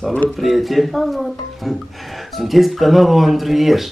Salut, prieteni! Salut! Sunteți pe canalul Andrieș,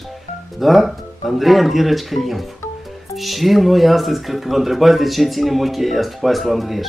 da? Andrei Andirăcică Info. Și noi astăzi cred că vă întrebați de ce ținem ochii asta pe la Andrieș.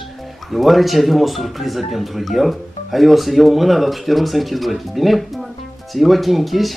Deoarece avem o surpriză pentru el, hai eu o să iau mâna, dar tu te rog să închizi ochii, bine? Bun. Ți ochii închiși,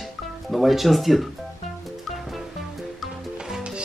numai cinstit.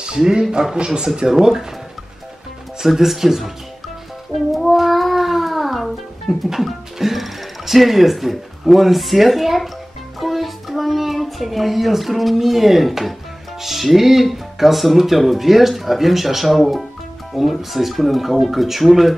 Și acum o să te rog să deschizi ochii. Wow! Ce este? Un set Set cu instrumentele. cu instrumente. Și ca să nu te lovești, avem și așa o, un, să-i spunem ca o căciulă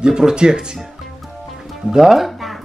de protecție. Da? Da.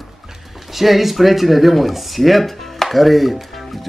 Și aici, prieteni, avem un set care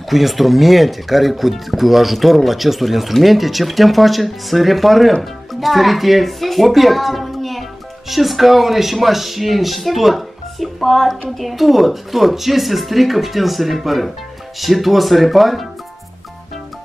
cu instrumente, care cu, cu ajutorul acestor instrumente, ce putem face? Să reparăm Da. diferite și obiecte. scaune, Și scaune, și mașini, și și, tot. Pa- și paturi. Tot, tot. Ce se strică putem să reparăm. Și tu o să repari?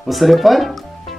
O să repari?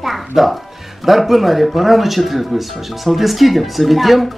Da. Da. Dar până la repara, noi ce trebuie să facem? Să-l deschidem, să vedem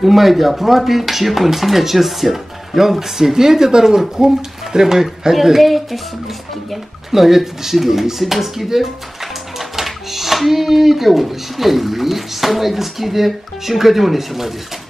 mai de aproape ce conține acest set. El se vede, dar oricum trebuie... Hai, Eu dă. de aici se deschide. Nu, uite, și de aici se deschide. Și de unde? Și de aici se mai deschide. Și încă de unde se mai deschide.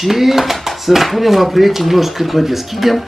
Și să spunem la prietenii noștri cât noi deschidem,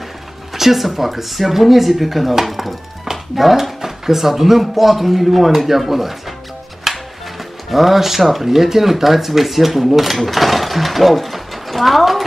ce să facă? Să se aboneze pe canalul tău. Da? Că să adunăm 4 milioane de abonați. Așa, prieteni, uitați-vă setul nostru. Wow, Wow!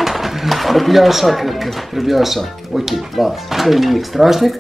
Trebuia așa, cred că. Trebuia așa. Ok, lasă. Nu e nimic strașnic.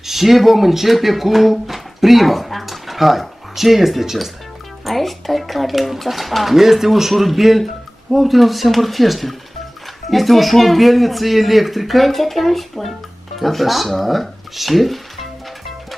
Și vom începe cu prima. Asta. Hai. Ce este acesta? Aici stă care e ceva. Este o șurubel... Uite, el se învârtește. Este o ce șurubelniță electrică. Ce trebuie să spun? Iată așa. Și...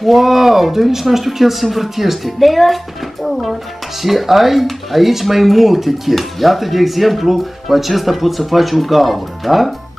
Wow, dar eu nici nu știu că el se învârtește. De eu știu. Și ai aici mai multe chestii. Iată, de exemplu, cu acesta poți să faci o gaură, da?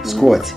Scoți.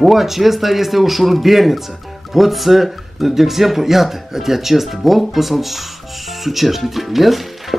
Cu acesta este o șurubelniță. Poți să, de exemplu, iată, uite acest bol, poți să-l su- sucești. Uite, vezi?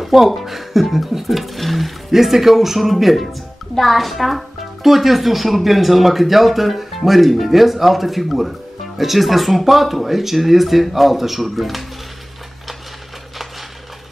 Wow! este ca o șurubelniță. Da, asta. Tot este o șurubelniță, numai că de altă mărime, vezi? Altă figură. Acestea sunt patru, aici este altă șurubelniță.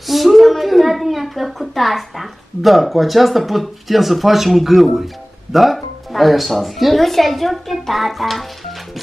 Mi se mai dat din a plăcut asta. Da, cu aceasta putem să facem găuri. Da? Da. Hai așa, te Eu și ajut pe tata.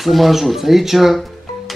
să mă ajuți. Aici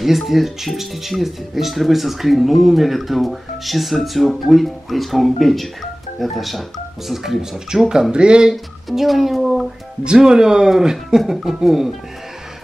este, ce, știi ce este? Aici trebuie să scrii numele tău și să ți-o pui aici ca un begic. Iată așa. O să scriem Sofciuc, Andrei, Junior. Junior.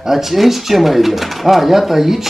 Aici aici ce mai avem? A, iată aici.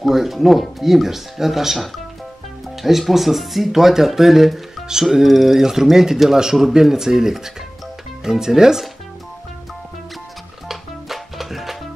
Cu, nu, invers. Iată așa. Aici poți să ții toate atele șu- uh, instrumente de la șurubelnița electrică. Ai înțeles?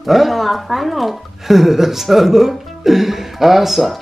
Da? Nu, asta nu. Așa, nu? Așa.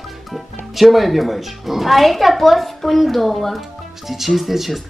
Ce mai avem aici? Aici poți pune două. Știi ce este acesta?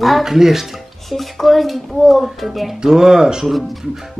O A- clește. Și scoți bolturile. Da, și o,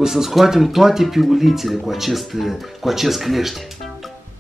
o să scoatem toate piulițele cu acest, cu acest clește.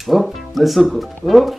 Op, năsucul. Op.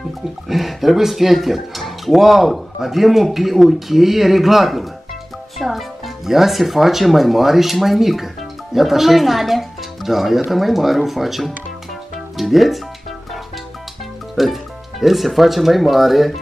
Trebuie să fii atent. Wow, avem o, pi- o cheie reglabilă. Și asta. Ea se face mai mare și mai mică. Iată așa mai este. mare. Da, iată mai mare o facem. Vedeți? Uite, el se face mai mare.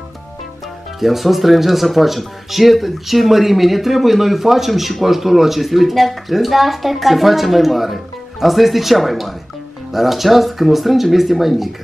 Putem să o strângem să facem. Și iată, ce mărime ne trebuie, noi o facem și cu ajutorul acestei. Uite, Dacă- vezi? da, asta e se care face mai mai- mare. Asta este cea mai mare. Dar aceasta, când o strângem, este mai mică.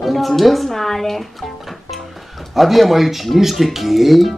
Am înțeles? Mare. Avem aici niște chei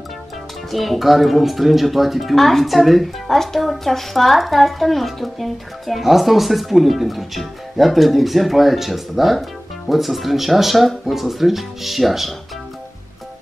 cu Ce? care vom strânge toate Asta, piulițele. asta o ceafat, asta nu știu pentru ce. Asta o să-ți spun eu pentru ce. Iată, de exemplu, ai acesta, da? Poți să strângi și așa, poți să strângi și așa.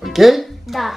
Ok? Da.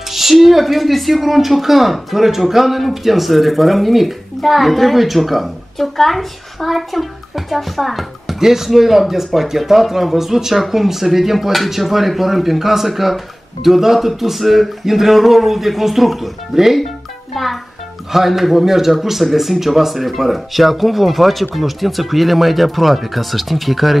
Și avem, desigur, un ciocan. Fără ciocan noi nu putem să reparăm nimic. Da, ne noi- trebuie ciocanul. Ciucan și facem o ceafat. Deci noi l-am despachetat, l-am văzut și acum să vedem poate ceva reparăm prin casă ca deodată tu să intri în rolul de constructor. Vrei? Da. Hai, noi vom merge acum să găsim ceva să reparăm. Și acum vom face cunoștință cu ele mai de aproape, ca să știm fiecare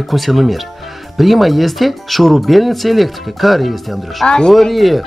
cum se numește. Prima este șurubelniță electrică. Care este, Andruș? Asta. Corect.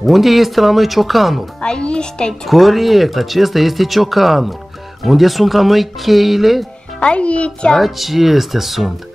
Unde este la noi ciocanul? Aici te Corect, acesta este ciocanul. Unde sunt la noi cheile? Aici. Acestea sunt.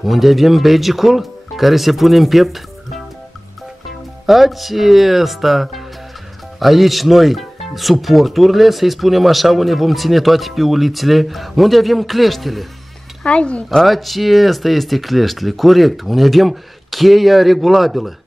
Unde avem begicul care se pune în piept? Acesta. Aici noi suporturile, să-i spunem așa, unde vom ține toate piulițele. Unde avem cleștele? Aici. Acesta este cleștele, corect. Unde avem cheia regulabilă.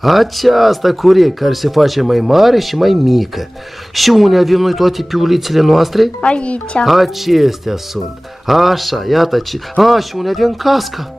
Aceasta corect, care se face mai mare și mai mică. Și unde avem noi toate piulițele noastre? Aici. Acestea sunt. Așa, iată. Ce... A, și unde avem casca.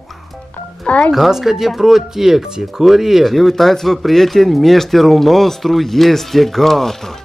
Aici. Casca de protecție, corect. Și uitați-vă, prieteni, meșterul nostru este gata.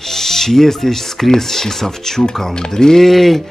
Și este scris și Savciuc Andrei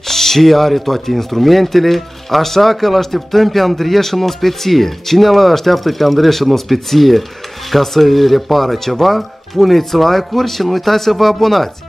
și are toate instrumentele, așa că îl așteptăm pe Andrieș în ospeție. Cine îl așteaptă pe Andrieș în ospeție ca să repară ceva, puneți like-uri și nu uitați să vă abonați.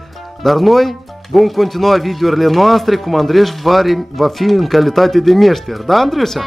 Dar noi vom continua videourile noastre cum Andrieș va, re- va fi în calitate de meșter. Da, Andrieșa?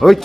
Ok.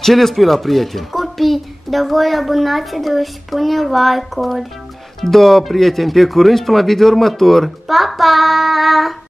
Ce le spui la prieteni? Copii, de voi abonați de și pune like-uri. Da, prieteni, pe curând și până la video următor. Pa, pa!